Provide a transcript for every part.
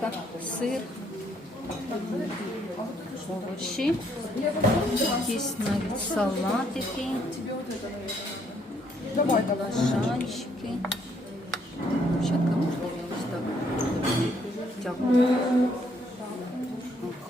ковбаска, сир, овочі, якісь навіть салатики, лажанчики. Дівчатка, можливо, ось так. Дякую.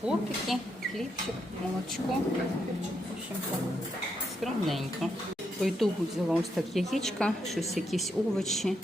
Хлопики, хлібчик, молочко. В общем, скромненько. По ітогу взяла ось так яєчка, щось якісь овочі.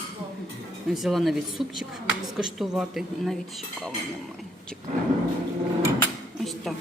Взяла навіть супчик скуштувати. Навіть кави немає. Чекаю. Ось так.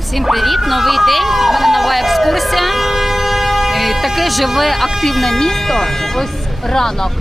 Всім привіт! Новий день. У мене нова екскурсія. Е, Таке живе активне місто. Ось ранок.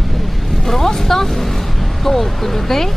Просто толку людей.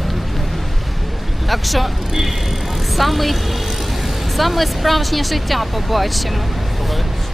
Так що саме, саме справжнє життя побачимо.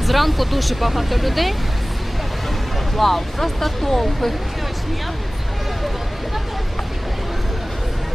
Зранку дуже багато людей. Вау, просто толпи.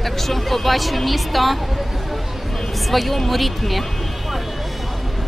Так що побачу місто в своєму ритмі.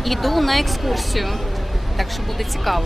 Іду на екскурсію. Так що буде цікаво.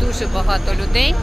Дуже багато людей.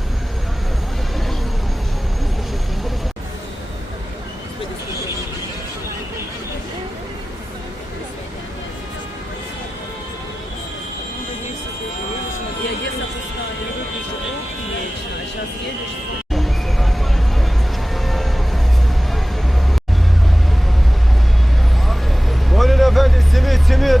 Buyurun efendim simit simit.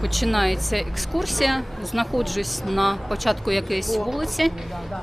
Починається екскурсія. Знаходжусь на початку якоїсь вулиці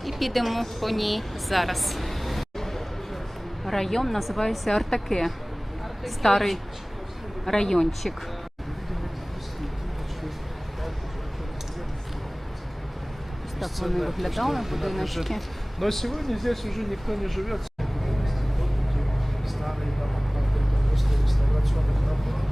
і підемо по ній зараз. Район називається Артаке. Старий райончик. Так вони виглядали, будиночки. Но сегодня здесь уже никто не работ.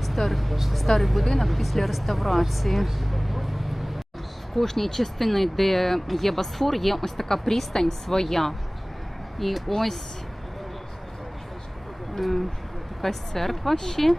Старий, старий будинок після реставрації. В кожній частині, де є Босфор, є ось така пристань своя. І ось е, якась церква ще.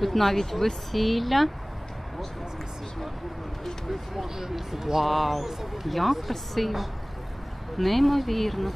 Тут навіть весілля. Вау! Як красиво! Неймовірно.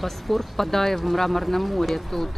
Босфор впадає в мраморне море тут.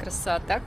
Краса, так?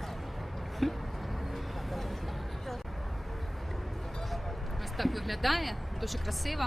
Ось так виглядає, дуже красиво.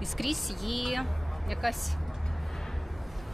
І скрізь є якась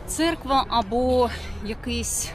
церква або якийсь,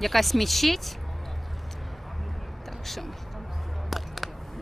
якась мечеть. Так що.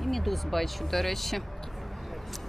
І медуз бачу, до речі.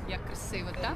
Як красиво, так?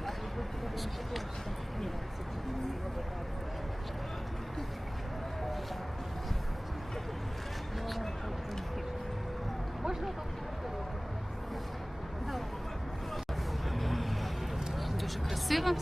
Дуже красиво.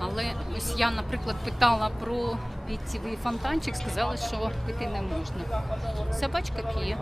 Але ось я, наприклад, питала про підтівий фонтанчик, сказали, що піти не можна. Собачка п'є.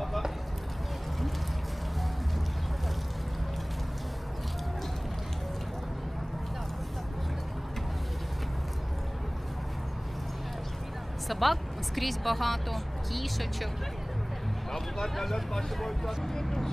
Собак скрізь багато, кішечок.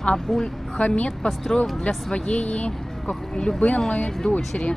Абуль Хамед построил для своей кох- любимой дочери.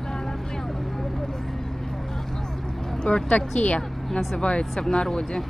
Ортаке называется в народе.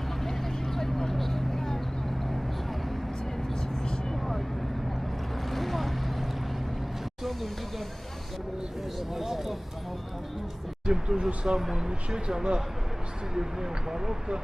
Видим ту же самую мечеть, она в стиле необарокко.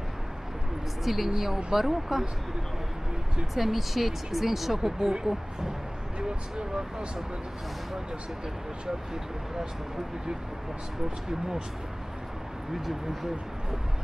В стилі необарока. Ця мечеть з іншого боку. И вот слева от нас, обратите внимание, с этой площадки прекрасно выглядит Босфорский мост. Видим уже можно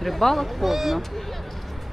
Рибалок повно.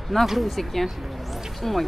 На грузики. Ой.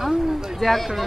А, Дякую.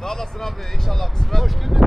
Sağ olasın abi. İnşallah. Hoş geldin.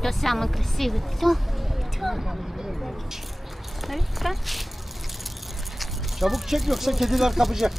Кто самый красивый? Evet. Çabuk çek yoksa kediler kapacak.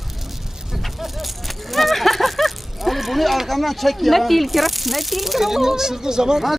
Ali bunu arkamdan çek ya. Ne tilkir? Ne tilkir? Elini ısırdığı zaman. Ha.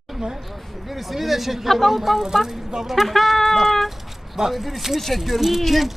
Birisini de çekiyorum. Apa upa upa. Bak. Bak birisini çekiyorum. Bu kim?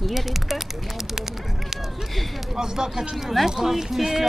Yerika. Az daha kaçırıyoruz. Ne tilkir? Şey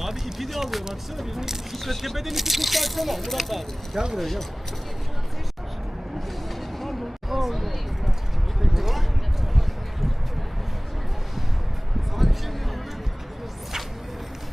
abi ipi de alıyor baksana. Şu tepeden ipi kurtarsana Murat abi. Gel buraya gel.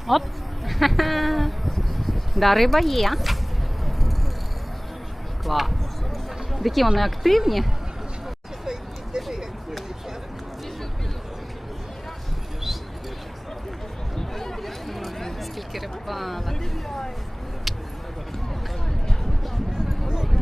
Оп. Да, риба є. Клас. Такі вони активні. Скільки рибалок.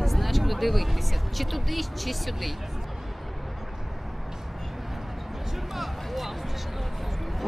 Не знаєш, куди дивитися. Чи туди, чи сюди.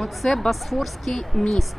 Оце Босфорський міст.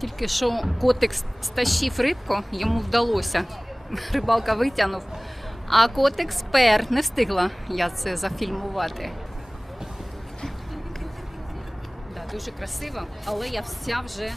Тільки що котик стащив рибку, йому вдалося. Рибалка витягнув. А котик спер, не встигла я це зафільмувати. Да, дуже красиво, але я вся вже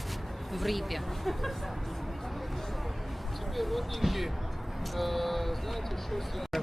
в рибі.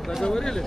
Договорились?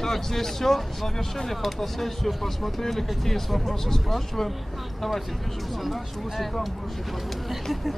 Так, здесь все. Завершили фотосессию, посмотрели, какие есть вопросы, спрашиваем. Давайте движемся дальше. Лучше там, больше побольше.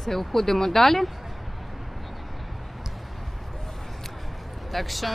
Все, уходимо далі. Так що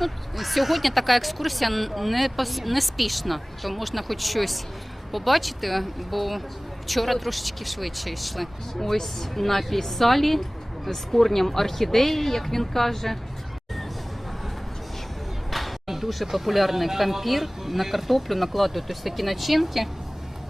ну, сьогодні така екскурсія не, пос- не спішна, то можна хоч щось побачити, бо вчора трошечки швидше йшли. Ось напій салі з корнем орхідеї, як він каже. Дуже популярний кампір. На картоплю накладуть ось такі начинки,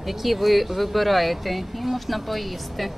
які ви вибираєте, і можна поїсти.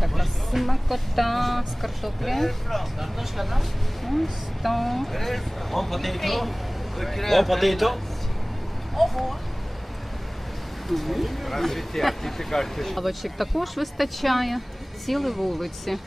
Така смакота з картоплі. Ось так. One potato. One potato. Типикальный. Лавочок також вистачає. Ціли вулиці.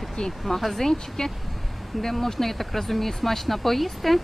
Такі магазинчики, де можна, я так розумію, смачно поїсти.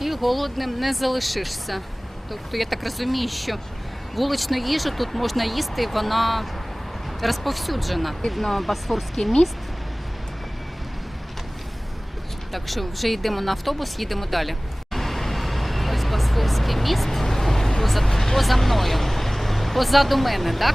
І голодним не залишишся. Тобто, я так розумію, що вуличну їжу тут можна їсти, вона розповсюджена. Видно Босфорський міст. Так що вже йдемо на автобус, їдемо далі. Ось Босфорський міст поза, поза мною. Позаду мене, так?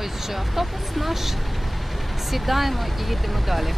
Ось вже автобус наш. Сідаємо і їдемо далі.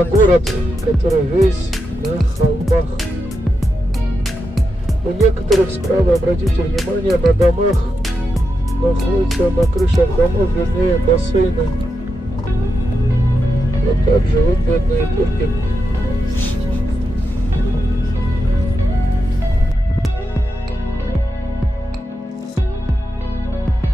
На город, который весь на холмах. У некоторых справа, обратите внимание, на домах находятся на крышах домов, вернее, бассейны. Вот так живут бедные турки.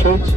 самую мечеть,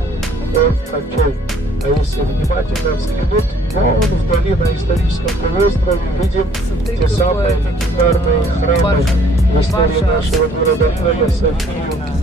вот окей. А если внимательно взглянуть, вон вдали на историческом полуострове видим Смотри, те самые какой легендарные этот, храмы барж- в истории баржа нашего с- города Айя Софию.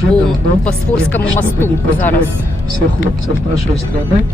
по давно, Босфорскому чтобы мосту зараз. Всех хлопцев нашей страны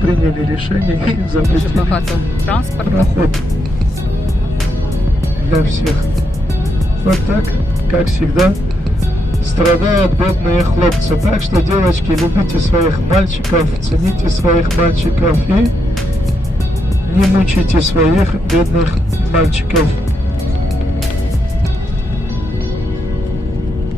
приняли решение и Дуже запретили багато проход для всех. Вот так, как всегда, страдают бедные хлопцы. Так что, девочки, любите своих мальчиков, цените своих мальчиков и не мучайте своих бедных мальчиков.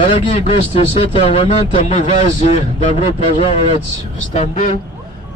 Дорогие гости, с этого момента мы в Азии. Добро пожаловать в Стамбул,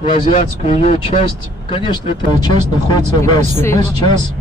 в азиатскую ее часть. Конечно, эта часть находится в Азии. Мы сейчас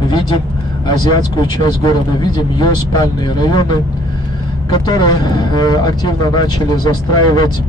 видим азиатскую часть города, видим ее спальные районы, которые э, активно начали застраивать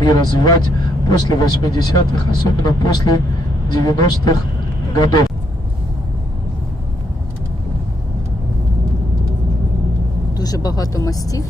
и развивать после 80-х, особенно после 90-х годов. Дуже багато мостів.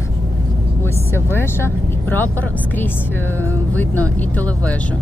Ось ця вежа і прапор скрізь е, видно, і телевежа.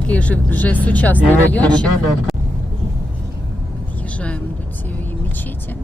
Такий вже, вже сучасний райончик. Під'їжджаємо до цієї мечеті,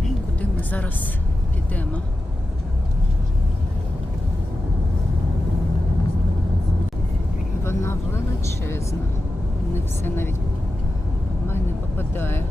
куди ми зараз підемо. Вона величезна. Не все навіть в мене попадає.